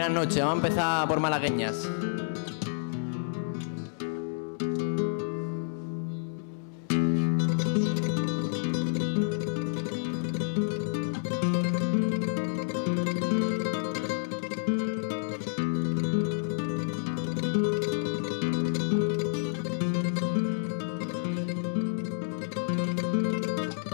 Buenas noches, vamos a empezar por malagueñas.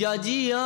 जजिया।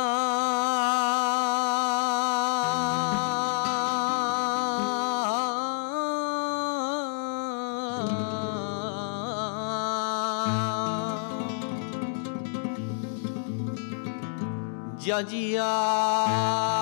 जजिया।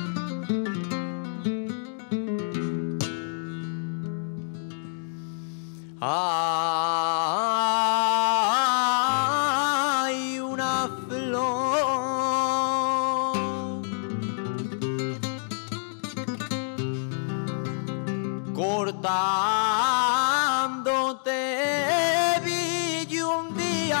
cantando te vi un día.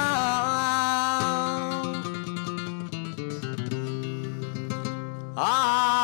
Ay,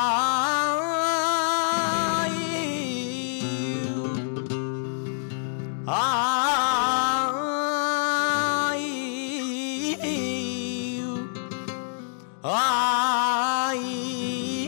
ay,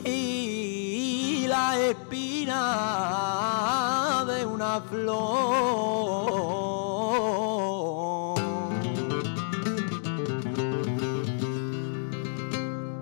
ay, la espina.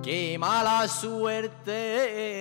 Qué mala suerte.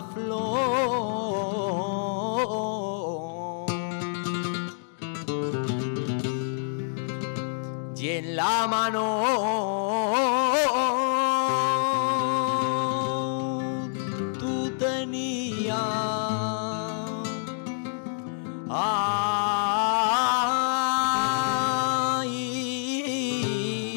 aflor.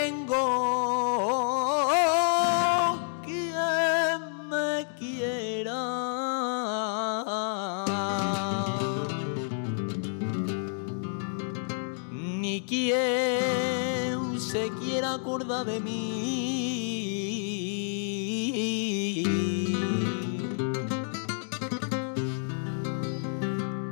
tengo quien me quiera. Ni quien se quiera acordar de mí.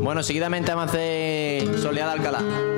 Bueno, seguidamente vamos a hacer Soleada Alcalá.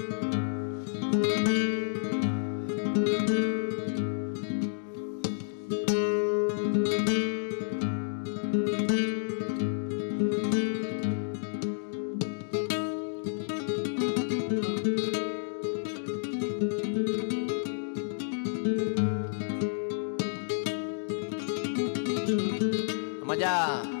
Vamos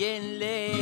quién le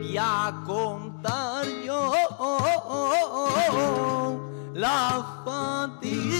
voy a contar yo la fatiguita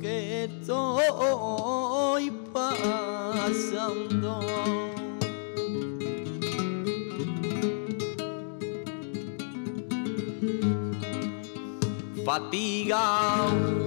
que estoy pasando? Fatiga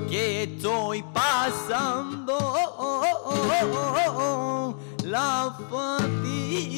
que estoy pasando, la fatiguita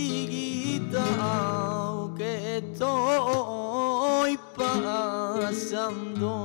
que estoy pasando.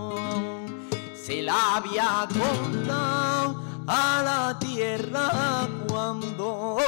Se la había contado a la tierra cuando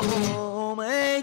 me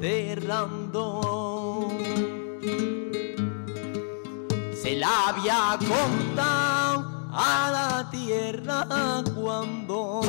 enterrando. Se la había contado a la tierra cuando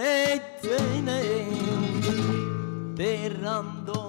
me tienen, perrando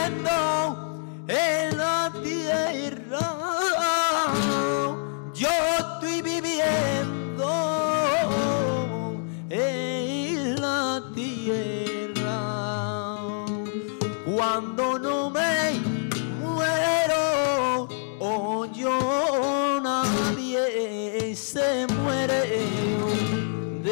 estoy viviendo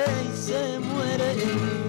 nadie se muere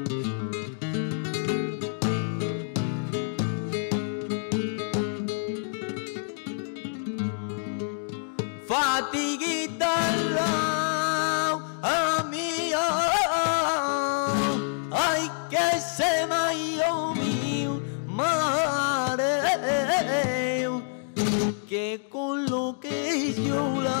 que con lo que yo la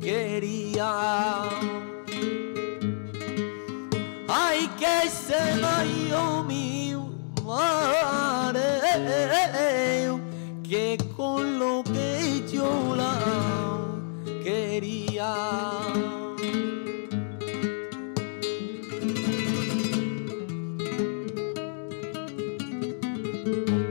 quería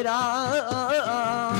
Era.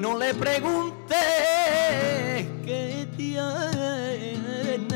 No le pregunté qué tiene,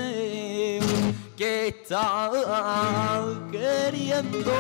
que está queriendo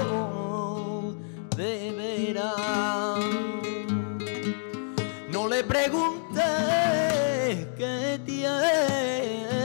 de veras. No le pregunté qué tiene,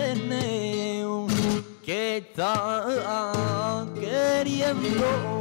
que está queriendo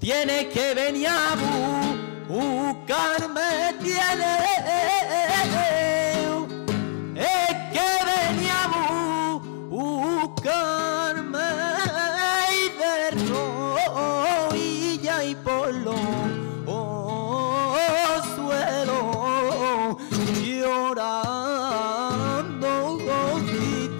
Tiene que venir a bu-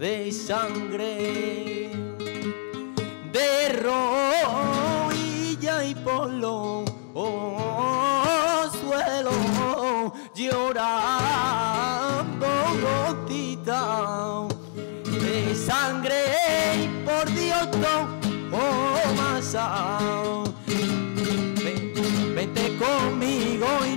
de sangre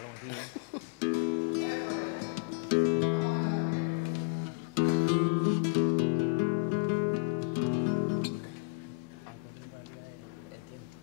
¿eh?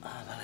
Ah, dale.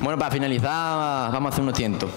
Bueno, para finalizar, vamos a hacer unos cientos.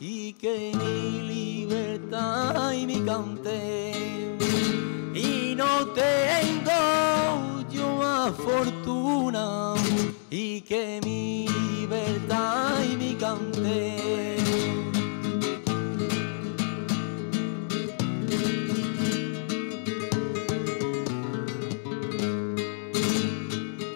Y que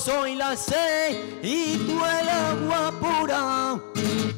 soy la sed y tú el agua pura.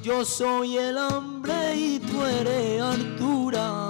Yo soy el hambre y tú eres altura.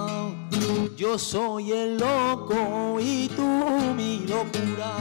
Yo soy el loco y tú mi locura.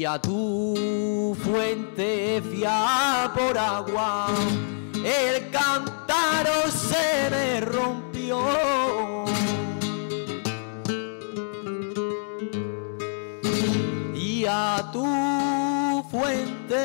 y a tu fuente fia por agua. El cántaro se me rompió. Y a tu fuente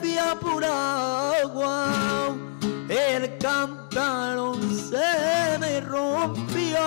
fia por agua. El cántaro se me rompió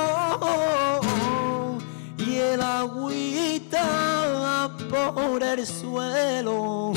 y el agüita por el suelo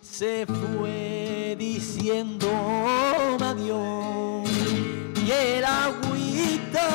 se fue diciendo adiós y el agüita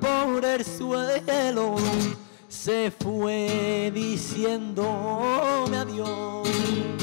por el suelo se fue diciendo adiós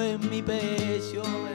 en mi pecho. eh.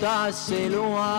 A la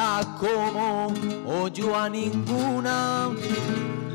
Verá como o yo a ninguna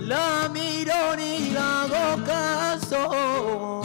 la miro ni la hago caso.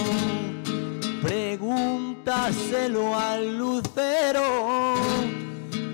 Pregúntaselo al lucero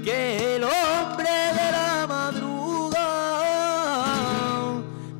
que el hombre de la madrugada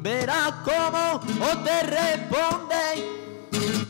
verá cómo o te responde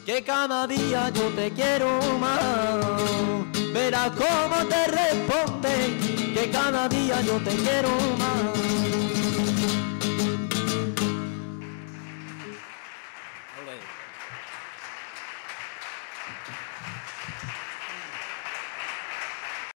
que cada día yo te quiero más. Verá cómo te responde que cada día yo te quiero más.